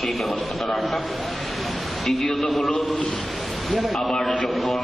সেই ব্যবস্থাটা রাখা। দ্বিতীয়ত হলো, আবার যখন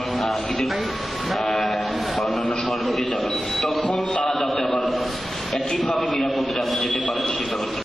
অন্যান্য শহরে ফিরে তখন তারা যাতে আবার একইভাবে নিরাপদে যাতে যেতে পারে, সেই ব্যবস্থা।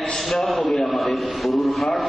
এক্সট্রা হবে আমাদের গরুর হাট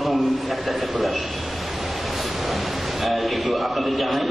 প্রথম একটা একটা করে আসে একটু আপনাদের জানাই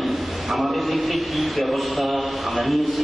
আমাদের দিক থেকে কি ব্যবস্থা আমরা নিয়েছি?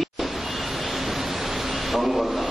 কর্মকর্তা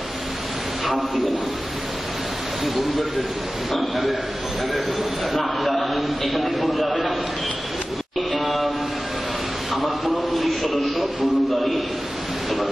হাত দিবে না। এখান যাবে আমার কোনো পুলিশ সদস্য গরু গাড়ি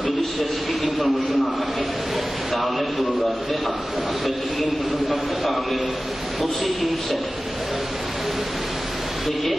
যদি স্পেসিফিক ইনফরমেশন না থাকে, তাহলে গরু গাড়িতে হাত স্পেসিফিক ইনফরমেশন থাকবে তাহলে ওসি হিমসেল থেকে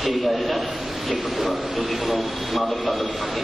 সেই গাড়িটা চেক করতে পারবে। যদি কোনো মাদক টাদক থাকে,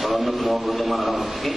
বা অন্য কোনো অবৈধ মারামার থাকে,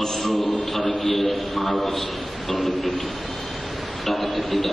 অস্ত্র উদ্ধারে গিয়ে মারা গেছে। ডাকাতের দিকে